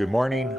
Good morning.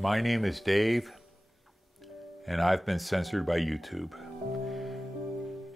My name is Dave, and I've been censored by YouTube.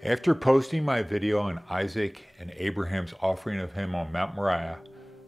After posting my video on Isaac and Abraham's offering of him on Mount Moriah,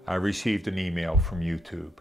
I received an email from YouTube.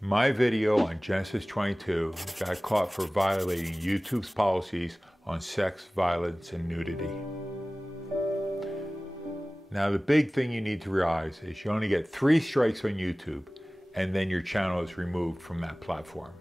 My video on Genesis 22 got caught for violating YouTube's policies on sex, violence, and nudity. Now, the big thing you need to realize is you only get three strikes on YouTube, and then your channel is removed from that platform.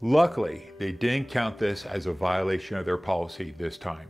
Luckily, they didn't count this as a violation of their policy this time.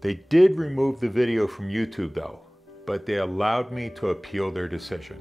They did remove the video from YouTube though, but they allowed me to appeal their decision.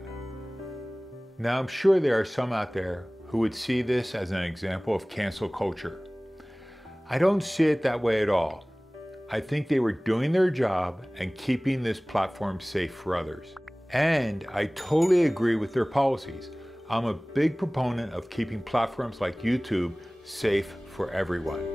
Now, I'm sure there are some out there who would see this as an example of cancel culture. I don't see it that way at all. I think they were doing their job and keeping this platform safe for others. And I totally agree with their policies. I'm a big proponent of keeping platforms like YouTube safe for everyone.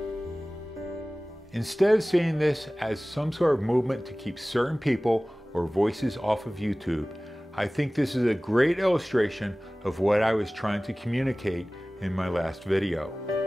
Instead of seeing this as some sort of movement to keep certain people or voices off of YouTube, I think this is a great illustration of what I was trying to communicate in my last video.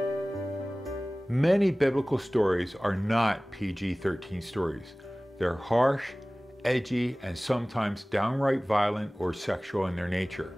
Many biblical stories are not PG 13 stories. They're harsh, edgy, and sometimes downright violent or sexual in their nature.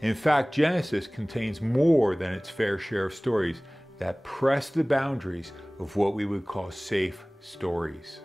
In fact, Genesis contains more than its fair share of stories that press the boundaries of what we would call safe stories.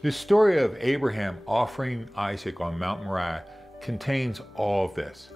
The story of Abraham offering Isaac on Mount Moriah contains all of this.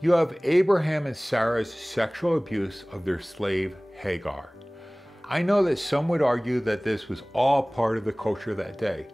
You have Abraham and Sarah's sexual abuse of their slave Hagar. I know that some would argue that this was all part of the culture that day,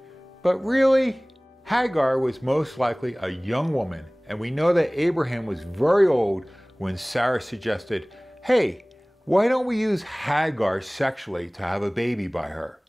but really, Hagar was most likely a young woman, and we know that Abraham was very old when Sarah suggested, hey, why don't we use Hagar sexually to have a baby by her?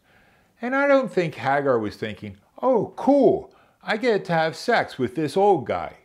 And I don't think Hagar was thinking, oh, cool, I get to have sex with this old guy.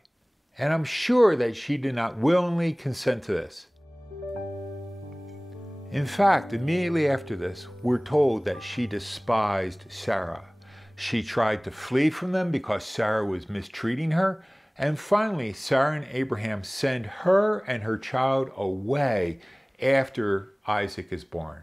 And I'm sure that she did not willingly consent to this. In fact, immediately after this, we're told that she despised Sarah. She tried to flee from them because Sarah was mistreating her. And finally, Sarah and Abraham send her and her child away after Isaac is born.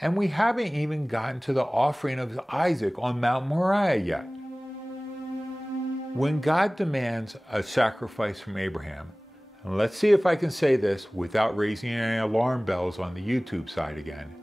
And we haven't even gotten to the offering of Isaac on Mount Moriah yet. When God demands a sacrifice from Abraham, and let's see if I can say this without raising any alarm bells on the YouTube side again.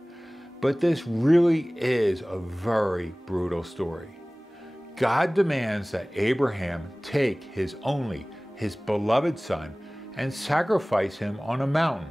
But this really is a very brutal story. God demands that Abraham take his only, his beloved son, and sacrifice him on a mountain.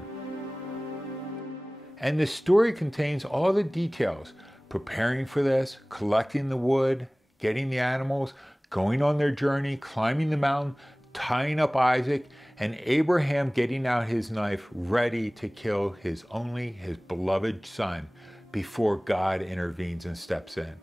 And the story contains all the details preparing for this, collecting the wood, getting the animals, going on their journey, climbing the mountain, tying up Isaac, and Abraham getting out his knife ready to kill his only, his beloved son before God intervenes and steps in.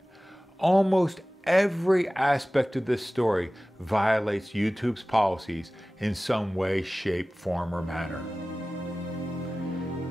Almost every aspect of this story violates YouTube's policies in some way, shape, form, or manner.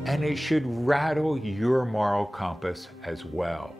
And it should rattle your moral compass as well.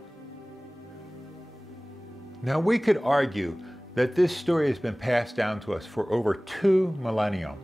Now, we could argue that this story has been passed down to us for over two millennia.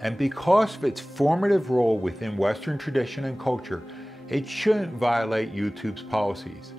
And because of its formative role within Western tradition and culture, it shouldn't violate YouTube's policies.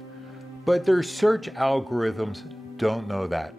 But their search algorithms don't know that.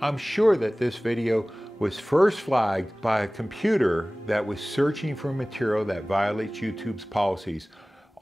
I'm sure that this video was first flagged by a computer that was searching for material that violates YouTube's policies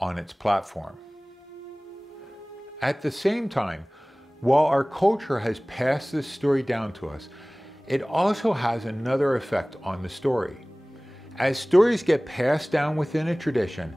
on its platform. At the same time, while our culture has passed this story down to us, it also has another effect on the story. As stories get passed down within a tradition,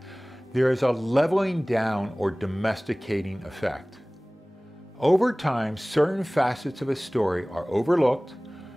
there is a leveling down or domesticating effect. Over time, certain facets of a story are overlooked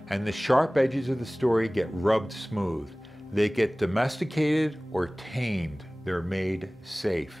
and the sharp edges of the story get rubbed smooth. They get domesticated or tamed. They're made safe.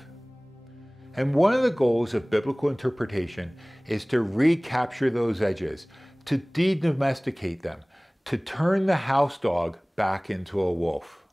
And one of the goals of biblical interpretation is to recapture those edges, to de-domesticate them, to turn the house dog back into a wolf.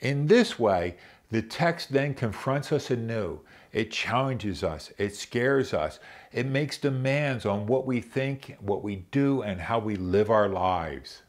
In this way, the text then confronts us anew. It challenges us, it scares us, it makes demands on what we think, what we do, and how we live our lives.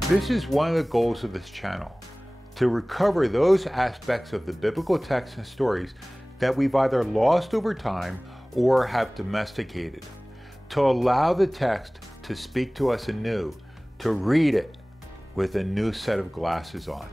This is one of the goals of this channel, to recover those aspects of the biblical texts and stories that we've either lost over time or have domesticated, to allow the text to speak to us anew, to read it with a new set of glasses on.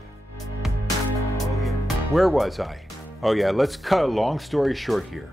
Where was I? Oh yeah, let's cut a long story short here.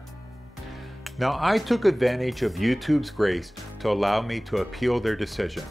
Now I took advantage of YouTube's grace to allow me to appeal their decision.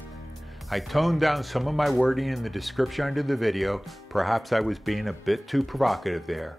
I toned down some of my wording in the description under the video, perhaps I was being a bit too provocative there.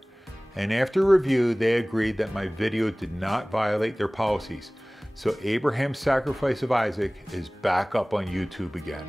And after review, they agreed that my video did not violate their policies, so Abraham's sacrifice of Isaac is back up on YouTube again.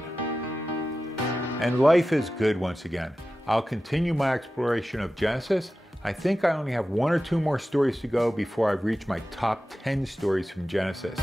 And life is good once again. I'll continue my exploration of Genesis I think I only have one or two more stories to go before I reach my top 10 stories from Genesis.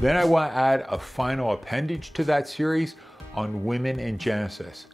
Then I want to add a final appendage to that series on women in Genesis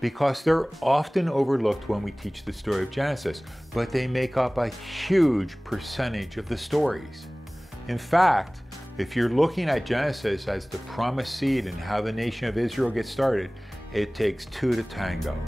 because they're often overlooked when we teach the story of Genesis, but they make up a huge percentage of the stories. In fact, if you're looking at Genesis as the promised seed and how the nation of Israel gets started, it takes two to tango.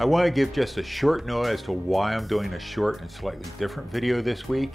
I want to give just a short note as to why I'm doing a short and slightly different video this week.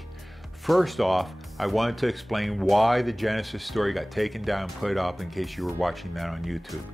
First off, I wanted to explain why the Genesis story got taken down and put up in case you were watching that on YouTube.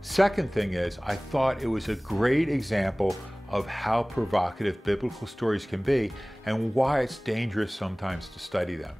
Second thing is, I thought it was a great example of how provocative biblical stories can be and why it's dangerous sometimes to study them.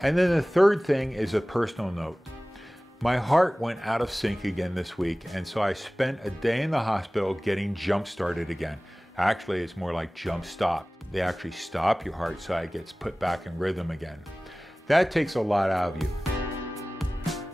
And then the third thing is a personal note. My heart went out of sync again this week, and so I spent a day in the hospital getting jump started again. Actually, it's more like jump stop. They actually stop your heart so it gets put back in rhythm again. That takes a lot out of you.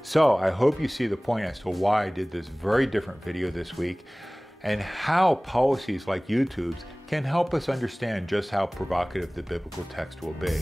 So I hope you see the point as to why I did this very different video this week and how policies like YouTube's can help us understand just how provocative the biblical text will be.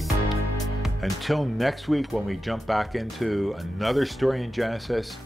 Until next week when we jump back into another story in Genesis,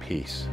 peace.